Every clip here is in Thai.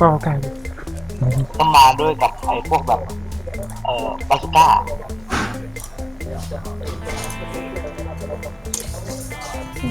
ก็เอาไก่ต้องมาด้วยกับไอ้พวกแบบ เอ่อบาสุก้า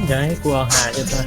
อย่าให้กลัวหาใช่ปะ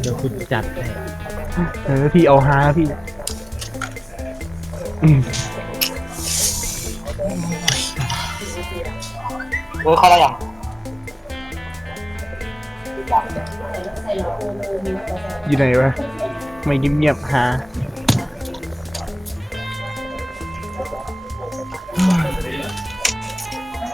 เดี๋ยวคุณจัดให้เออพี่เอาฮาพี่อืมเออเข้าได้ยังยัง อยู่ไหนวะ ไม่เงียบๆหา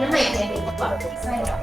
น้ำใหม่เทดีกว่าใช่หรอ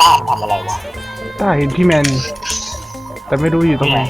ต้านทำอะไรวะต้าเห็นพี่แมน แต่ไม่รู้อยู่ตรงไหน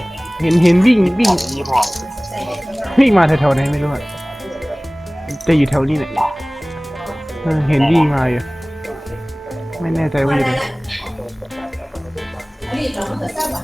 เห็นเห็นวิ่งวิ่งยี่พอร์ตวิ่งมาแถวๆไหนไม่รู้อะจะอยู่แถวนี้แหละเออเห็นวิ่งมาอยู่ไม่แน่ใจว่าอยู่ไหนรีบเราเกิดทราบว่า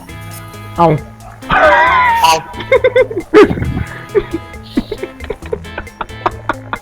เอาเอา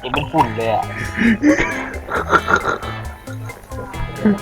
เห็นเป็นฝุ่นเลยอะ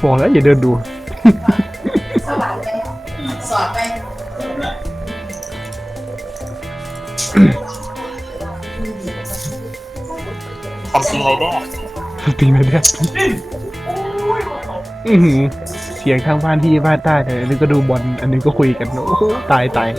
บอกแล้วอย่าเดินดูสว่างไปสอดไปทำจริงเลยแน่ ตีไม่ได้อือหือเสียงข้างบ้านที่บ้านใต้เนี่ยอันนี้ก็ดูบอลอันนี้ก็คุยกันโอ้โหตายตาย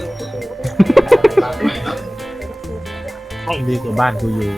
ดีกว่าบ้านกูอยู่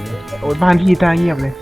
โอ้ยบ้านพี่ตาเงียบเลย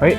เฮ้ย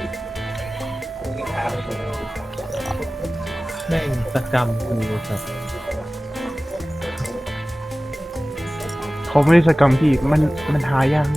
แม่งสกรรมกูสัตว์เขาไม่ได้สกรรมพี่มันมันหายาก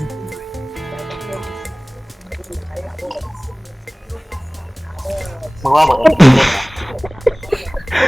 มึงว่าเบิร์ดเป็นเล่น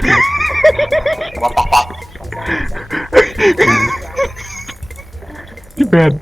เหรอวัตฟักพี่แบน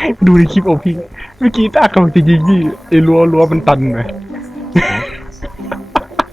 ให้ไปดูในคลิปโอพี่เมื่อกี้ตาเขาจะยิงพี่ไอ้รั้วรั้วมันตันไหม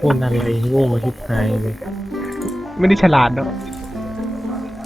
คนอะไรโง่ชิบหายเลยไม่ได้ฉลาดเนาะ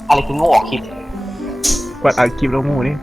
อะไรคือโง่ออกคลิปวัดอัดคลิปแล้วโง่นี่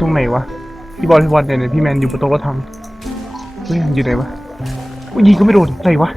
ตรงไหนวะพี่บอลพี่บอลเนี่ยเนี่ยพี่แมนอยู่บนโต๊ะแล้วทำเฮ้ยมันอยู่ไหนวะอุ๊ยยิงก็ไม่โดนอะไรวะ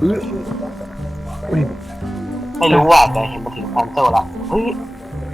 เออเฮ้ยไม่รู้ว่าแต่เห็นมันถึงคอนโซลละเฮ้ย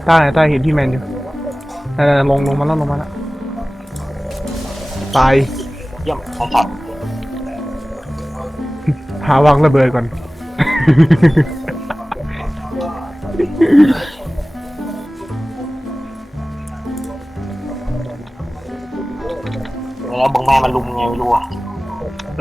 ใต้ใต้เห็นพี่แมนอยู่นั่นๆลงลงมาแล้วลงมาแล้วตายเยี่ยมใช่ครับหาวางระเบิดก่อน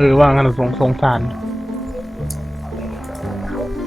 ออว่างั้นสงสงสาร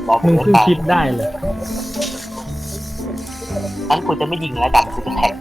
บอกมึงเกินเพิ่งไปคิดได้เหรอนั้นกูจะไม่ยิงแล้วกันกูจะแท็ก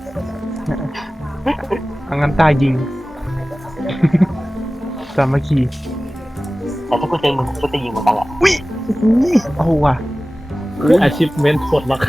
อังั้นใต้ยิงสามัคคีแต่ถ้ากูเจอมึงกูก็จะยิงเหมือนกันแหละเอาว่ะคืออาชีพเมนปลดล็อก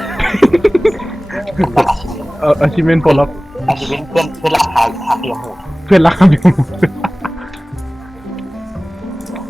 ผมรักอาชีพเอออาชีพเป็นปลดล็อกอาชีพเพื่อนเพื่อนรักหาหาเตียงโหดเพื่อนรักอยู่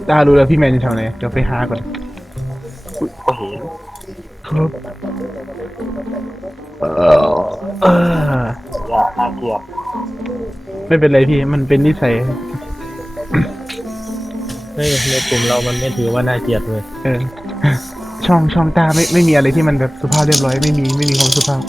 ตารู้แล้วพี่แมนอยู่แถวไหนเดี๋ยวไปหาก่อนก็เห็นครับเออเอออย่าน่าเกลียดไม่เป็นไรพี่มันเป็นนิสัยเฮ้ยในกลุ่มเรามันไม่ถือว่าน่าเกลียดเลยเออ ช่องช่องตาไม่ไม่มีอะไรที่มันแบบสุภาพเรียบร้อยไม่มีไม่มีความสุภาพ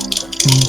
อืม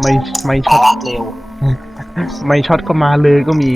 ไม่ไม่ช็ภาอตระเร็ว ไม่ช็อตก็มาเลยก็มี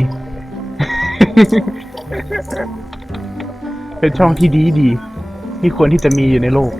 เป็นช่องที่ดีดีที่ควรที่จะมีอยู่ในโลก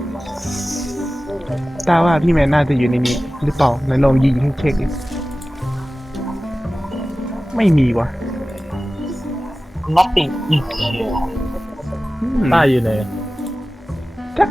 ตาว่าพี่แมนน่าจะอยู่ในนี้ หรือเปล่าไหนลองยิงเช็คดิไม่มีวะนัตติงอีกเชียวอืมป้าอยู่ไหนจ๊ะ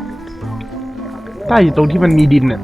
ต้าอยู่ตรงที่มันมีดินอะ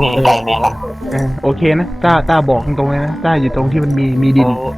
กูเห็นไก่แมงละเออโอเคนะต้าต้าบอกตรงๆเลยนะต้าอยู่ตรงที่มันมีมีดินเออ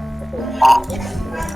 ป้า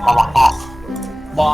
ระวังป้า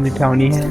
ในแถวนี้ฮะ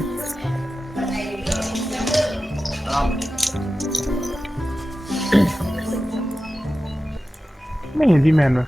ไม่เห็นพี่แมนวะ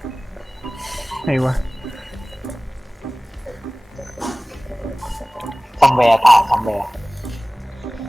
ไหนวะซัมแวร์ต่าซัมแวร์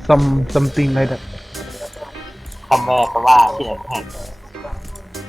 ซัมซัมติงอะไรแบบ ซัมแวร์แปลว่าที่ไหนแห่ง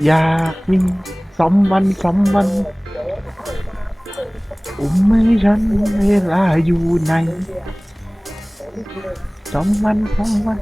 อยากมีสองวันสองวันอุ้มไม่ฉันเวลาอยู่ในสองวันสองวัน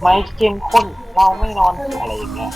ไม่เข้มข้นเราไม่นอนอะไรอย่างเงี้ย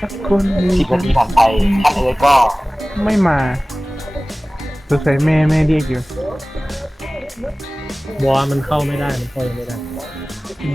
สักคนมีสิบฉันานทีผ่านไปท่านเอ๋ยก็ไม่มาสงสัยแม่แม่เรียกอยู่ วอลมันเข้าไม่ได้มันเข้ายังไม่ได้มี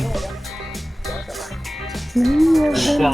เครื่อง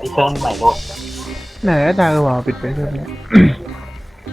มีเครื่องใหม่โลดไหนอาจารย์ก็บอกปิดไปเรื่องนี้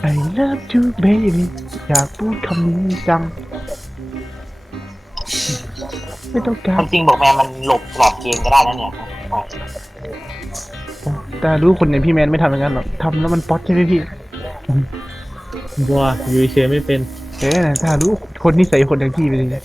I love you baby อยากพูดคำนี้จัง ไม่ต้องการความจริงบอกแม่มันหลบหลอดเกมก็ได้นะเนี่ยแต่รู้คนอย่างพี่แมนไม่ทำอย่างนั้นหรอกทำแล้วมันป๊อตใช่ไหมพี่ วอลยูเชไม่เป็น เอ๊ะถ้ารู้คนนิสัยคนอย่างพี่เป็นยังไง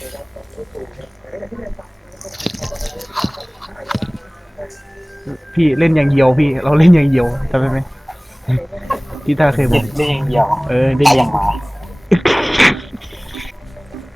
พี่เล่นอย่างเดียวพี่ เราเล่นอย่างเดียวจำได้ไหมที่ตาเคยบเล่อกนเล่นอย่างเดียวเออเล่นตายออย่าย่างงมา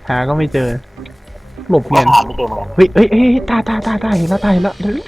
หาก็ไม่เจอ หลบก็เงียนหาไม่เจอเหมือนกันเฮ้ยเฮ้ยเฮ้ยตาตาตาตาเห็นแล้วตาเห็นแล้วเฮ้ย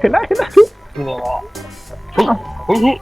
เห็นแล้วเห็นแล้วนี่เลยว่าเฮ้ยเฮ้ยเฮ้ย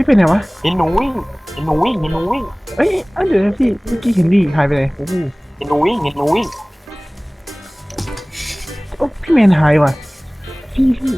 พี่เป็นไงวะเห็นหนูวิ่งเห็นหนูวิ่งเห็นหนูวิ่งเอ้ยเอ้ยเดี๋ยวนะพี่เมื่อกี้เห็นพี่หายไปไหนโอ้โหเห็นหนูวิ่งเห็นหนูวิ่งโอ้พี่แมนหายว่ะพี่พี่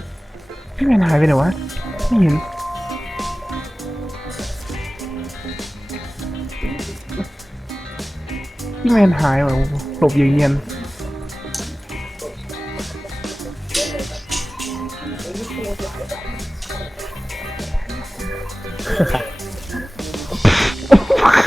พี่แมนหายไปไหนวะไม่เห็นพี่แมนหายว่ะโอ้โหหลบอย่างเงียน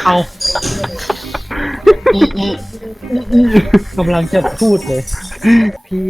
เอาอีอีกำลังจะพูดเลย พี่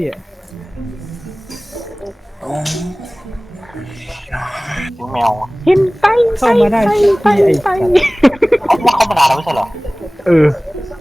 หนูแมวเห็นไตเข้ามาได้ไตที่ไตไอ้ไตเขาว่าเข้ามานานแล้วไม่ใช่เหรอเออ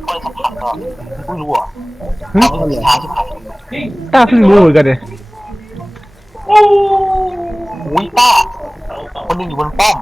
เขาเลยสัมผัสก็ไม่รู้อะหึเขาไม่รู้ช้าชิบหายตาเพิ่งรู้เหมือนกันเลยอุ้ยป้าคนหนึงอยู่บนป้อม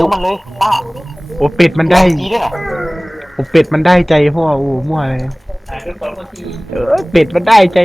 กระตุ้มันเลยป้าโอ้เป็ดมันได้ดีด้วยนะโอ้เป็ดมันได้ใจเพราะว่าโอ้มั่วเลยเออเป็ดมันได้ใจ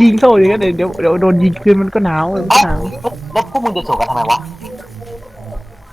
ยิงโซ่อย่างนั้นเดี๋ยวเดี๋ยวเดี๋ยวโดนยิงคืนมันก็หนาวมันก็เอ้าหนาวแล้วแล้วพวกมึงจะสวนกันทำไมวะ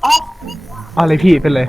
เอ้าเอาอะไรพี่เป็นไร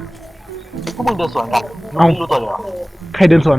พวกมึงเดินสวนกันมึงเอ้าไม่รู้ตัวเลยเหรอใครเดินสวน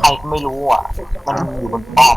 ใครก็ไม่รู้อะ มันอยู่บนป้อม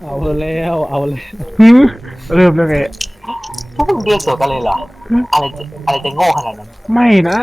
เอาแล้วเอาเลยฮึเริ่มแล้วไงพวกมึงเดินสวนกันเลยเหรอ อะไรจะอะไรจะโง่ขนาดนั้นไม่นะ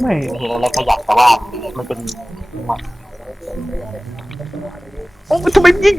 ไม่เห็นอะไรขยับแต่ว่ามันเป็นมันโอ้ทำไมยิง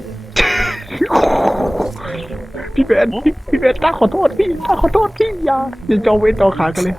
พี่แบนพี่พี่แบนตาขอโทษพี่ตาขอโทษพี่อย่าอย่าจองเวรจองขากันเลย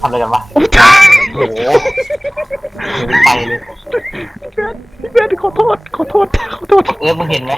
ทำอะไรกันวะโอ้จ้าโอ้โหหนีไปเลยพี่แบนขอโทษ ขอโทษ ขอโทษ เอ๊ะมึงเห็นไหม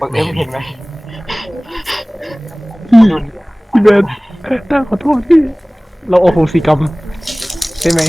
บอกเอ๊ะมึงเห็นไหมพี่พี่แบนต้าขอโทษพี่ เราโอโหสิกรรมใช่ไหม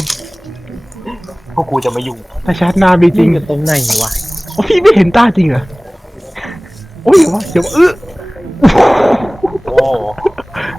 พวกกูจะไม่ยุ่งถ้าชาติหน้ามีจจริริงงกันตรงไหนวะโอ้พี่ไม่เห็นต้าจริงเหรอโอ้ยเดี๋ยววะเดี๋ยวเออโอ้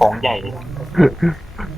ของใหญ่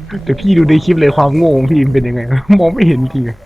เลยเดี๋ยวพี่ดูในคลิปเลยความโง่ของพี่มันเป็นยังไง มองไม่เห็นจริงอะ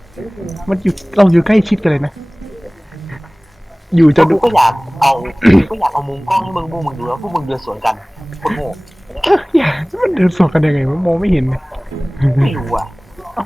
มันอยู่เราอยู่ใกล้ชิดกันเลยนะ อยู่จะกูดูก็อยากเอาก็อยากเอามุมกล้องให้มึงพวกมึงดูแล้วพวกมึงเดินสวนกันโคตรโง่เอ้ยอย่ามันเดินสวนกันยังไงมันมองไม่เห็นไม่รู้อะเอ้า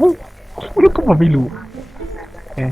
แล้วก็บอกไม่รู้เอ๊ะ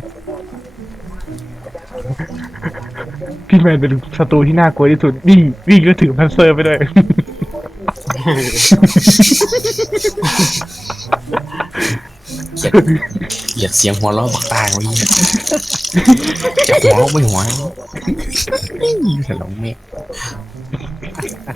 พี่แมนเป็นศัตรูที่น่ากลัวที่สุดวิ่งวิ่งแล้วถือพันเซอร์ไปด้วย เกลียดเกลียดเสียงหัวเราะบักตางไว้เนี่ยจะหัวเราะไม่หัวแต่ลองเมฆ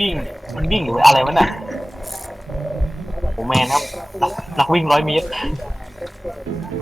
วิ่งมันวิ่งหรืออะไรวะน่ะโอแมนครับนักนักวิ่งร้อยเมตร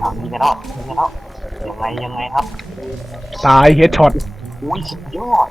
อะมีไงแล้วมีไงแล้วยังไงยังไงครับ ตายเฮดช็อตอุ้ยสุดยอด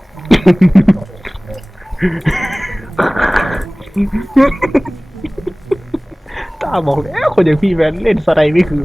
ตาบอกแล้วคนอย่างพี่แมนเล่นสไนไม่คือ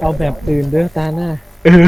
เอาแบบอื่นเด้อตาหน้าเออ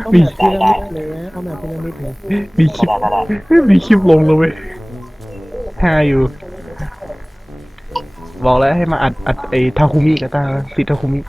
เอาแบบพีระมิดเลยนะเอาแบบพีระมิดเลยมีคลิปได้ได้ได้มีคลิปลงเลยเว้ยฮาอยู่ บอกแล้วให้มาอัดอัดไอ้ทาคุมิกับตาสิทาคุมิ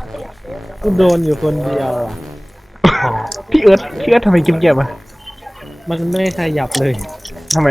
กูโดนอยู่คนเดียวอะพี่เอิร์ธพี่เอิร์ธทำไมเงียบๆอะ มันไม่ขยับเลย ทำไม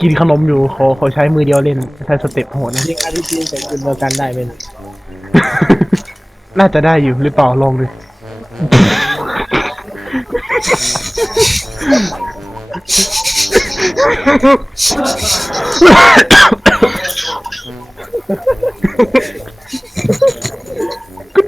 กินขนมอยู่เขาเขาใช้มือเดียวเล่นใช้สเต็ปโหดนะยิงอาร์พีจีกับคุณเดียวกันได้ไหมนะน่าจะได้อยู่หรือเปล่าลองดูก็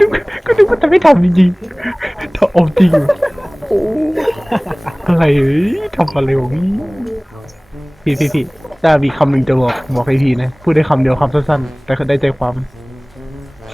นึกก็นึกว่าจะไม่ทำจริงๆถ้าเอาจริงอยู่โอ้อะไรเอ้ยทำอะไรวะพี่พี่พี่พี่ถ้ามีคำหนึ่งจะบอกบอกให้พี่นะพูดได้คำเดียวคำสั้นๆ แต่ก็ได้ใจความ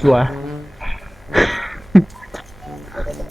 สวย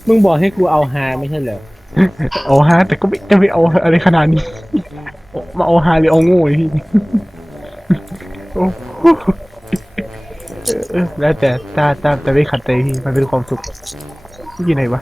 มึงบอกให้กูเอาฮาไม่ใช่เหรอเอาฮาแต่ก็ไม่จะไม่เอาอะไรขนาดนี้มาเอาฮาหรือเอาโง่พี่โอ้โห เออแล้วแต่ตาตาแต่ไม่ขัดใจพี่มันเป็นความสุขที่อยู่ไหนวะ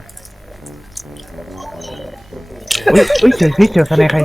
เฮ้ยเฮ้ยเจอเฮ้ยเจอสไนใคร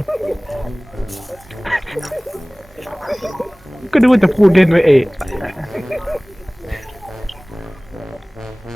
ก็ดูว่าจะพูดเล่นไว้เอะ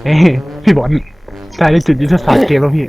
เอ้พี่บอลตายในจุดยุทธศาสตร์เกมแล้วพี่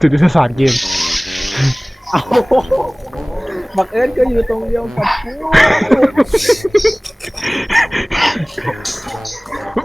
จุดยุทธศาสตร์เกม เอา บักเอิญก็อยู่ตรงเดียวกับกู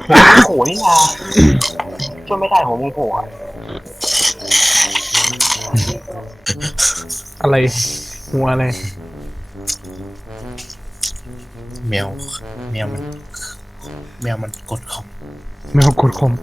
โอ้โหนี่นาช่วยไม่ได้หัวมึงโผล่อะอะไรหัวอะไรแมวแมวมันแมวมันกดคอมแมวกดคอม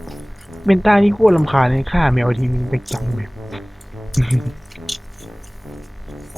เบนต้านี่โคตรลำคาญเลยฆ่าแมวทีนึงไปจังแบบ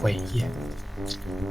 ควยเฮีย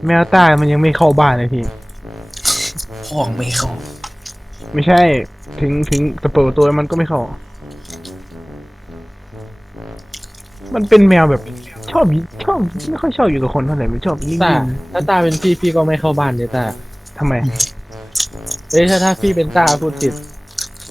แมวต้ามันยังไม่เข้าบ้านเลยพี่ พ่อไม่เข้าไม่ใช่ ถึงถึงจะเปิดประตัวมันก็ไม่เข้า มันเป็นแมวแบบ ชอบชอบไม่ค่อยชอบอยู่กับคนเท่าไหร่มันชอบนิ่ตางถ้าตาเป็นพี่พี่ก็ไม่เข้าบ้านเนี่ยตาๆทำไม เอ้ยถ้าถ้าพี่เป็นตาพูดผิด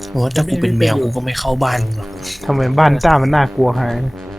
โอ้ถ้ากูเป็นแมวกูก็ไม่เข้าบ้านมึงหรอกทำไมบ้านต้ามันน่ากลัวฮะรำ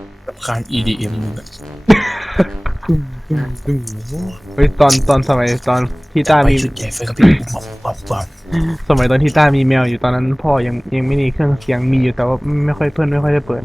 คาญ EDM มึงอะเฮ้ยตอนตอนสมัยตอนที่ต้าไปมี ชุดใหญ่ไฟกระพริบปับปับปับสมัยตอนที่ต้ามีแมวอยู่ตอนนั้นพ่อยังยังไม่มีเครื่องเสียงมีอยู่แต่ว่าไม่ค่อยเพื่อนไม่ค่อยได้เปิด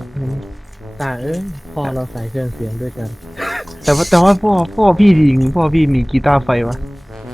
ตาเอ้ยพ่อเราใส่เครื่องเสียงด้วยกันแต่ว่าแต่ว่าพ่อพ่อพี่ดีจริงพ่อพี่มีกีตาร์ไฟวะ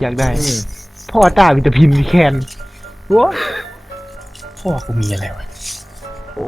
อยากได้อืมพ่อต้ามีแต่พินมีแคนว้าพ่อกูมีอะไรวะโอ้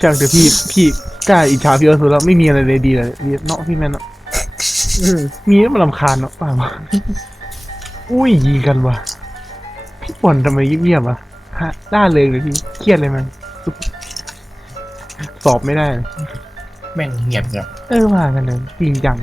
ยช่างแต่พี่พี่ต้าอิจฉาพี่เอสุดแล้วไม่มีอะไรเลยดีเลยดีเนาะพี่แมนเนาะอืมมีแล้วมันลำคาญเนาะเปล่าวะอุ้ยยิงกันวะพี่บอลทำไมเงียบๆวะฮะล่าเลยเลยพี่เครียดเลยมันสอบไม่ได้เลยแม่งเงียบเงียบเออว่ากันเลยจริงจัง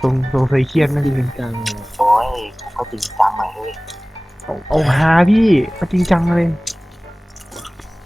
สงสงสัยเครียดนั่นจริเองงจังโอ้ยก็จริงจังหน่อยเฮ้ยเอาเอาฮาพี่เอาจริงจังเลย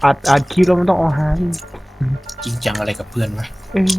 อัดอัดคลิปแล้วมันต้องเอาฮาพี่จริงจังอะไรกับเพื่อนวะเออ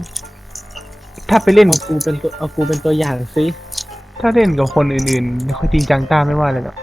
ถ้าไปเล่นเอากูเป็นตัวเอากูเป็นตัวอย่างสิถ้าเล่นกับคนอื่นๆไม่ค่อยจริงจังตามไม่ว่าเลยหรอก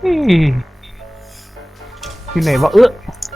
เฮ้ยอยู่ไหนวะเออ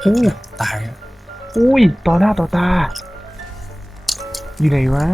อู้ตายอะอุ้ยต่อหน้าต่อตา อยู่ไหนวะ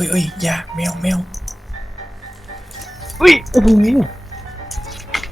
อ้ยโอ้ยโอ้ยอยาแมวแมวอุ้ยโอ้โห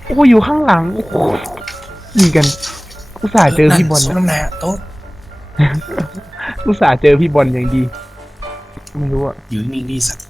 โอ้โหอยู่ข้างหลังโอ้โหยิงกัน อุตส่าห์เจอพี่บอลสมนะน้ำหนาโต๊ะอุตส่าห์เจอพี่บอลอย่างดีไม่รู้อะอยู่นิ่งๆดีสัตว์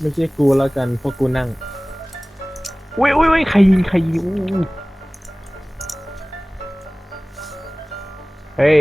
ไม่ใช่กูแล้วกันเพราะกูนั่งอุ้ยอุ้ยอุ้ยใครยิงใครยิงอู้อู้เฮ้ย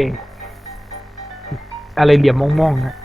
อะไรเหลี่ยมมองๆนะห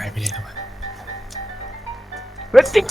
ายไปเลยทำไมเฮ้ยจิ๊ก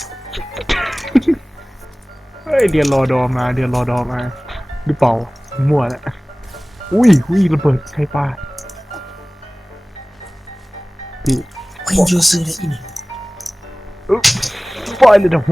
เฮ้ยเรียนรอดอมาเรียนรอดอมาหรือเปล่ามั่วแล้วอุ้ยอุ้ยระเบิดใครปาโอ้ยยูซื้อได้อีนี่ปล่อยเลยนะโห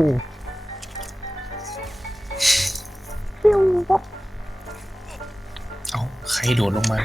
เอาใครโดดลงมา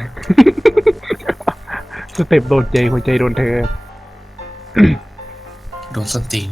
สเต็ปโดนใจหัวใจโดนเธอ โดนส้นตีน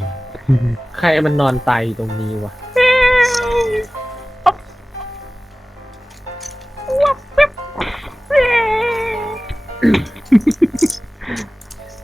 ใครมันนอนตายอยู่ตรงนี้วะ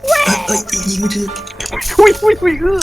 เอ้ยเอ้ยยิงไม่ถึงอุ้ยอุ้ยอุ้ยเออ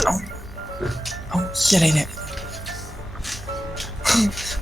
เอาเฮียอะไรเนี่ย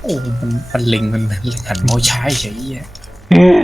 โอ้โหมันเล็งมันหันเมาช้าเฉยๆอะ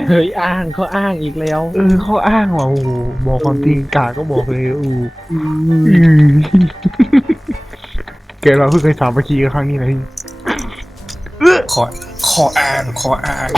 เฮ้ยอ้างเขาอ้างอีกแล้ว เออเขาอ้างว่าโอ้โหบอกความจริงกาก็บอกเลยอู้อืมเกิดมาเพิ่งเคยสามเมื่อกี้กับครั้งนี้เลยขอขออ่านขออ่าน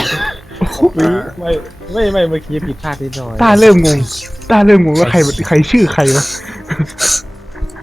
ขออุ๊ยอ่านไม่ไม่ไม่เมื่อกี้ผิดพลาดนิดหน่อยตาเริ่มงงตาเริ่มงงว่าใครใครชื่อใครวะ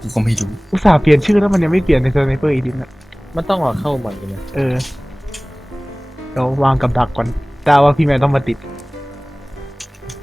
กูก็ไม่รู้อุตส่าห์เปลี่ยนชื่อแล้วมันยังไม่เปลี่ยนในสไนเปอร์อีดินอะมันต้องออกเข้าใหม่นะเออเดี๋ยววางกับดักก่อน ตาว่าพี่แมนต้องมาติด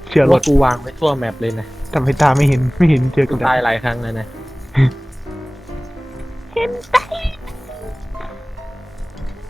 เชื่อรว่าถกูวางไว้ทั่วแมปเลยนะทำให้ตาไม่เห็นไม่เห็นเจอกูกับดัตายกหลายครั้งแล้วนะ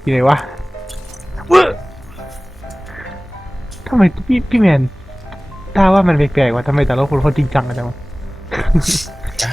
ที่ไหนวะเว้อทำไมพี่พี่แมนตาว่ามันแปลกๆว่ะทำไมแต่ละคนเขาจริงจังกันจังวะจ้ะ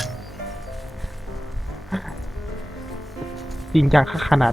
จริงจังขนาด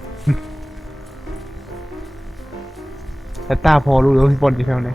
แต่ตาพอรู้แล้วาพี่บอลอยู่แถวไหน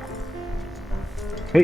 ไอ้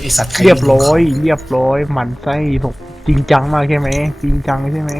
ไอสัตว์ใคเรียบร้อย เรียบร้อยหมันไส้บอกจริงจังมากใช่ไหมจริงจังใช่ไหม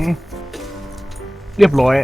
เรียบร้อย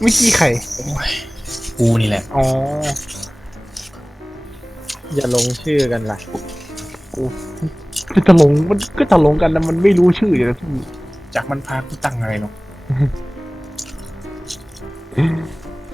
เมื่อกี้ใครโอ้ยกูนี่แหละ อ๋ออย่าลงชื่อกันล่ะก็จะหลงมันก็จะหลงกันนะมันไม่รู้ชื่ออยู่แล้วพี่จากมันพากูตั้งอะไรหรอก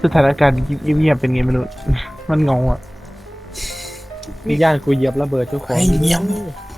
สถานการณ์เงียบๆเป็นไงไม่รู้ มันงงอะนี่ย่างกูเหยียบระเบิดทุกคนไอ้เงี้ยม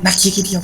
นักคิดแค่เดียว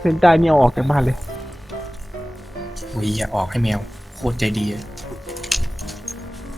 เป็นตาเนี่ยเอาออกจากบ้านเลยโอ้ยอย่าออกให้แมว โคตรใจดีอะ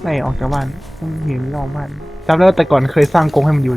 ไม่ออกจากบ้านต้องเห็นไม่ออกบ้านจำได้ว่าแต่ก่อนเคยสร้างกรงให้มันอยู่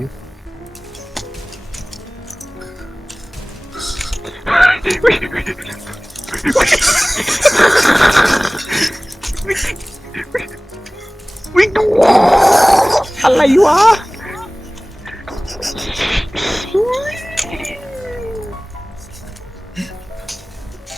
อะไรวะ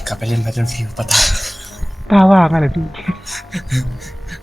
กลับไปเล่น Battlefield ปะตาตาว่ากันเลยพี่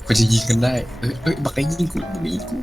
กูจะยิงกันได้เอ้ยเอ้ยบักไอ้ยิงกูบักไอ้ยิงกู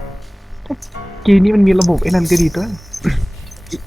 เกมนี้มันมีระบบไอ้นั่นก็ดีด้วย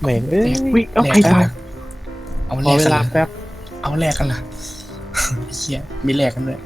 เหม็นเอ้ยวิ่งเอาใครตายเอาขแลอกเวกันลาล่ะแป๊บเอาแลกกันล่ะเฮียไม่แลกกันเลย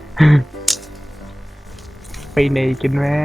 ไปในกันแม่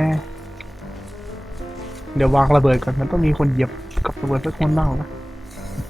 เดี๋ยววางระเบิดก่อนมันต้องมีคนเหยียบกับระเบิดสักคนบ้างนะ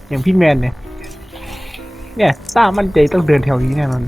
อย่างพี่แมนเนี่ย เนี่ยต้ามั่นใจต้องเดินแถวนี้แน่นอน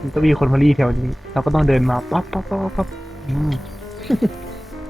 มันต้องมีคนมารีแถวนี้ เราก็ต้องเดินมาปั๊บปั๊บปั๊บปั๊บอืม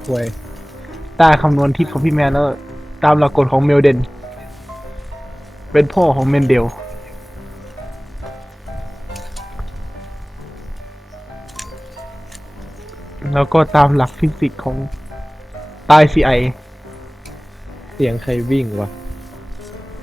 ห่วยต้าคำนวณทิศของพี่แมนแล้ว ตามหลักกฎของเมลเดน เป็นพ่อของเมนเดลแล้วก็ตามหลักฟิสิกส์ของ ตายซีไอเสียงใครวิ่งวะ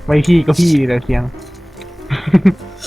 ไม่พี่ก็พี่นี่แหละเสียง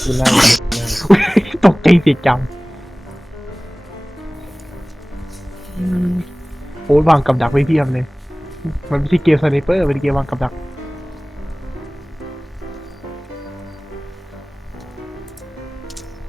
กูนั่งอยู่นั่งตกใจเสียจังอืมโอ้ยวางกับดักไว้เพียบเลย มันไม่ใช่เกมสไนเปอร์เป็นเกมวางกับดัก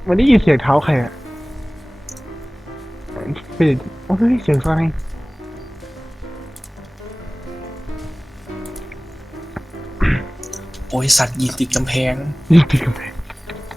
วันนี้ยินเสียงเท้าใครอะเป็นโอ้ยเสียงใคร อ้ยสัตว์ยิงติดกำแพง ยิงติดกำแพง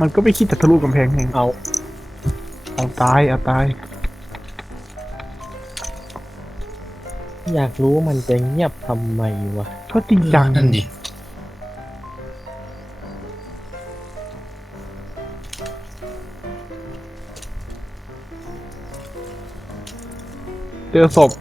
มันก็ไม่คิดจะทะลุกำแพงเองเอา เอาตายเอาตาย อยากรู้มันจะเงียบทำไมวะเพราะจริงจังนั่นดิเจอศพ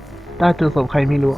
ถ้าเจอศพใครไม่รู้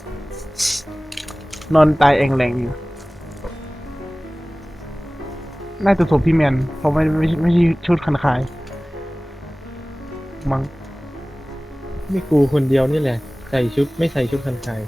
นอนตายเองแรงอยู่ น่าจะศพพี่แมนเพราะไม่ไม่ใช่ไม่ใช่ชุดคันคายมังนี่กูคนเดียวนี่แหละ ใส่ชุดไม่ใส่ชุดคันไทย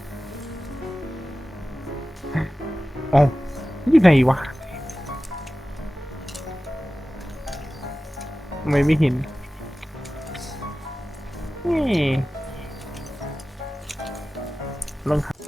ออ๋อยังไงวะทำไมไม่เห็นนี่ลองหา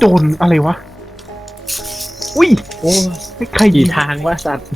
โดนอะไรวะ อุ้ย โอ้ยใครยิกี่งทางวะสัตว์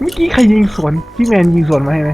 เมื่อกี้ใครยิงสวน พี่แมนยิงสวนมาให้ไหม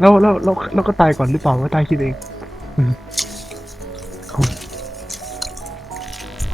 แล้วแล้วแล้วแล้วก็ตายก่อนหรือเปล่าว่าตายคิดเองอืม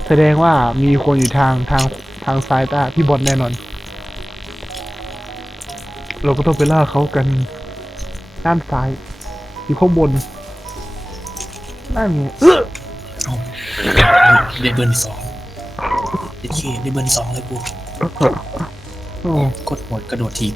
แสดงว่ามีคนอยู่ทางทางทางซ้ายตาพี่บอลแน่นอน เราก็ต้องไปล่าเขากันด้านซ้ายอยู่ข้างบนนั่นไงเออเอา ได้เบอร์ที่สองโอเคได้เบอร์ที่สองเลยกูโอ้กดหมดกระโดดทีบ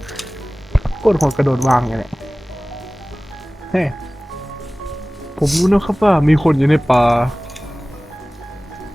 กดหัวกระโดดวางไงแหละเฮ้ผมรู้นะครับว่ามีคนอยู่ในป่า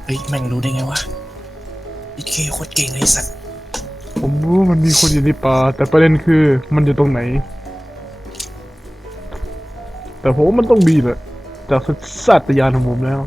เฮ้ยแม่งรู้ได้ไงวะโอเคโคตรเก่งเลยสัตว์ผมรู้ว่ามันมีคนอยู่ในป่า แต่ประเด็นคือมันอยู่ตรงไหน แต่ผมว่ามันต้องมีแหละจากสัตยานของผมแล้ว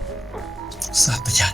สัตว์ประหยั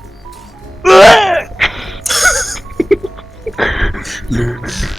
รู้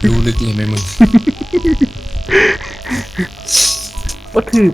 รู้ลึกเลยไหมมึงปะถือ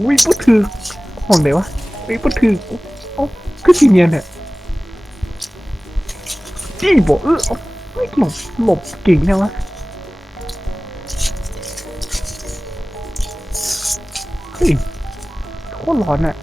อุ้ยปะถือห้องไหนวะไอ้ยปะถือเอ้คือสีเนียนเนี่ยจี้บอกเออเอาไม่หลบหลบเก่งแน่วะเฮ้ยโคตรร้อนอะ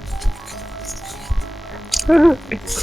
เฮ้ย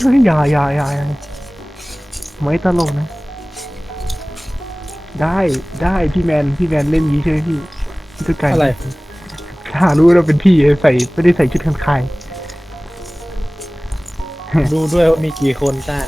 เฮ้ยอย่าอย่าอย่าอย่าไม่ตลกนะ ได้ได้พี่แมนพี่แมนเล่นนี้ใช่ไหมพี่พี่ตุ๊กไก่อะไรถ้ารู้ว่าเป็นพี่ใส่ไม่ได้ใส่ชุดคันคายดูด้วยว่ามีกี่คนต้า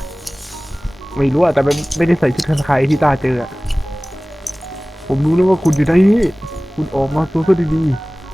ไม่รู้อะแต่ไม่ไม่ได้ใส่ชุดคันคายที่ตาเจออะผมรู้นะว่าคุณอยู่ในนี้คุณออกมาตัวก็ดี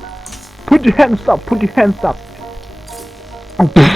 ๆ put your hands up put your hands up เอาปุ๊บ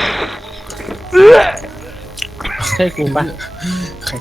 ใช่กูปะใคร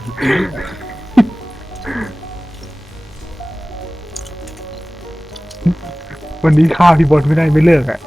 วันนี้ฆ่าพี่บอลไม่ได้ไม่เลิกอะ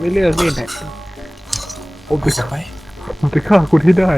ไม่เลิกเล่นอะผมไปจะสักไปผมจะฆ่าคุณให้ได้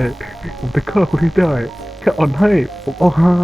ผมจะฆ่าคุณให้ได้ แค่อ่อนให้ ผมเอาห้า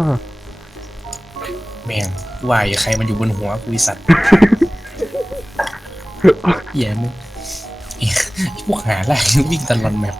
แม่งวายใครมันอยู่บนหัวกูไอ้สัตว์เหี้ยมึงไอ้พวกหาแรกวิ่งตลอดแมป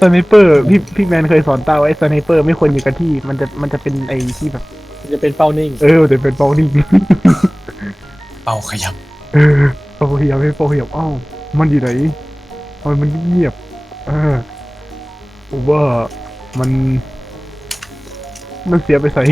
สไนเปอร์พี่พี่แมนเคยสอนตาไว้สไนเปอร์ไม่ควรอยู่กับที่ มันจะมันจะเป็นไอ้ที่แบบ จะเป็นเป้านิ่ง เออแต่เป็นเป้านิ่ง เป่าขยับเออเป้าเหียบให้เป้าเหียบเอ้ามันอยู่ไหนทำไมมันเงียบเออผมว่ามัน มันเสียไปใส่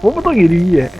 ผมว่าต้องอยู่ดีอะ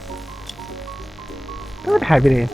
ก็ถ่ายไปเลย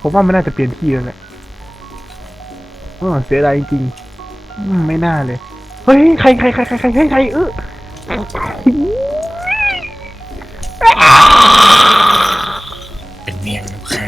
ผมว่ามันน่าจะเปลี่ยนที่แล้วแหละเออเสียดายจริงไม่น่าเลย เฮ้ย ใครใครใครใครใครใครใครเออ เป็นเมียงลูกค้า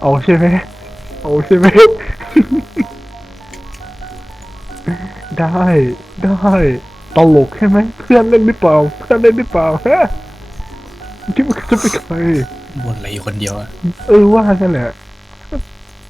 เอาใช่ไหมเอาใช่ไหม ได้ได้ตลกใช่ไหมเพื่อนเล่นหรือเปล่า เพื่อนเล่นหรือเปล่าฮะที่มันจะเป็นใครบนอะไรอยู่คนเดียวอะเออว่ากันแหละ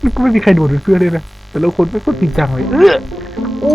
มันก็ไม่มีใครโดดเป็นเพื่อนเลยนะแต่ละคนไม่ก็จริงจังเลยเออโอ้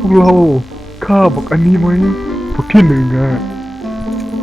พวกเราข้าบอกอันนี้ไหมพวกที่หนึ่งอะ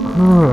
เออ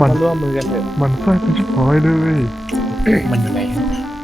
มาร่วมมือกันเถอะ มันไส้เป็นชิบหายเลย มันอยู่ไหน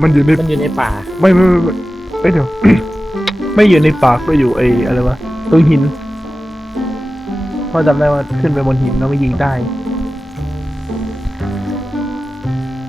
มันอยู่ในมันอยู่ในป่า ไม่ไม่ไม่ไม่เอ้ยเดี๋ยว ไม่อยู่ในปากก็อยู่ไอ้อะไรวะตรงหินเพราะจำได้ว่าขึ้นไปบนหินแล้วไม่ยิงได้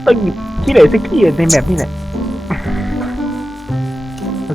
ต้องอยู่ที่ไหนสักที่ในแมปนี่แหละเรา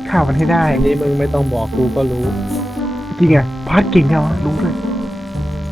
ฆ่ามันให้ได้ อันนี้มึงไม่ต้องบอกกูก็รู้ จริงอะพาร์ทเก่งแค่วะรู้ด้วย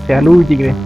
แต่รู้จริงเลย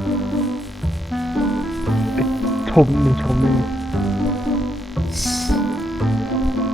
ชมหนึ่งชมหนึ่ง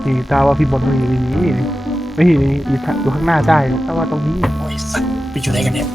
นี่ตาว่าพี่บอลมันอยู่ในนี้นี่เฮ้ยอยู่ทางอยู่ข้างหน้าได้นะแต่ว่าตรงนี้โอ้ยสัตว์ไปอยู่ไหนกันเนี่ย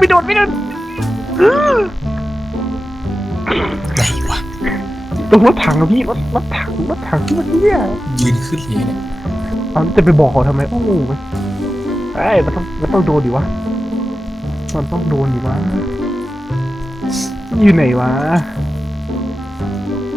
ไม่โดนไม่โดนไหนวะตรงรถถังอะพี่รถรถถังรถถังที่มันเนี่ยยืนขึ้นเลยเนี่ย เอาจะไปบอกเขาทำไม โอ้โหเอ้ยมันต้องมันต้องโดนดิวะ มันต้องโดนดิวะ อยู่ไหนวะ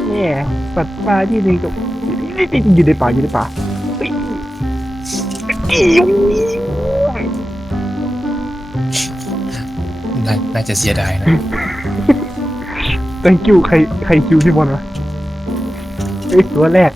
เนี่ยปัดมาที่หนึ่งกับอยู่ในป่าอยู่ในป่าเฮ้ยอิ๊วน่าน่าจะเสียดายนะ thank you ใครใครคิวที่บอลวะเอ้ยตัวแรก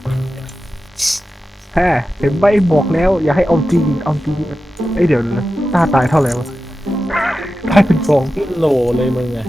ฮะเห็นใบบอกแล้ว อย่าให้เอาจริงเอาจริงเอ้ยเดี๋ยวนะตาตายเท่าไหร่วะตายเป็นฟองโหลเลยมึงอะ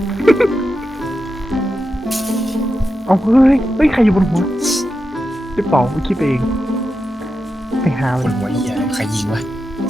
เอาเฮ้ยเฮ้ยใครอยู่บนหัวได้เปล่ากูคิดไปเองไปหาคมันนหัวเหี้ยใครยิงวะ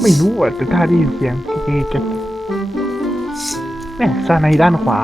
ไม่รู้อะแต่ถ้าได้ยินเสียงเก๊กแม่ซาในด้านขวา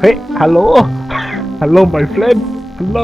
เฮ้ยฮัลโหลฮัลโหล my friend ฮัลโหล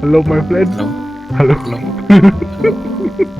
ฮัลโหล my friend ลง ฮัลโหลลง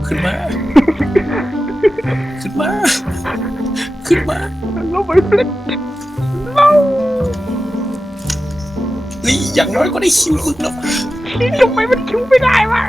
ขึ้นมา ขึ้นมา ขึ้นมาฮัลโหล my friend นี่อย่างน้อยก็ได้คิวมึงแล้วนี่ทำไมมันคิวไม่ได้วะ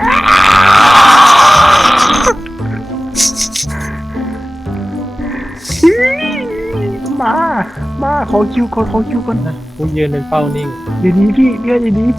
มา มาขอคิวก่อนขอคิวก่อนนะกูยืนเป็นเป้านิ่งเดี๋ยวนี้พี่เดี๋ยวนี้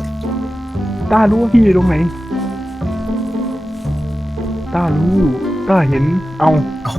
ตารู้ว่าพี่อยู่ตรงไหน ตารู้ตาเห็น เอาเอา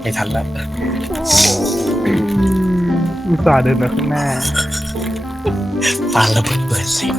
ไม่ทันแล้วอืมอุตส่าห์เดินมาข้างหน้าปาระเบิดเปิดเสียง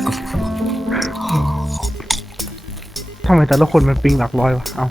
ทำไมแต่ละคนมันปิงหลักร้อยวะ เอา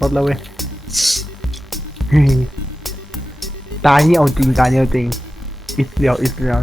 ลดแล้วเว้ยเฮ้ยตานี่เอาจริงตานี่เอาจริงอิสเดียวอิสเดียว